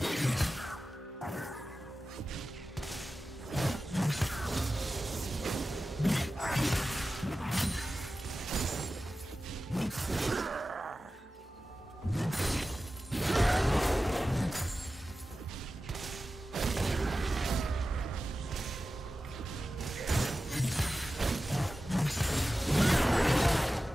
Yeah.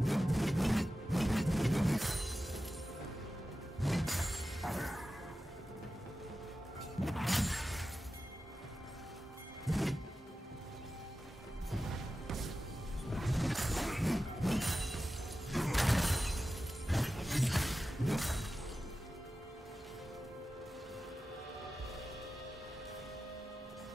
えっ?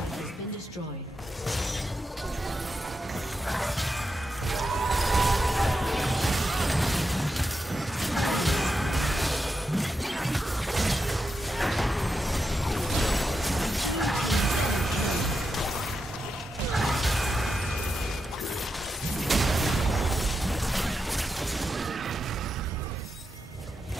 has been destroyed.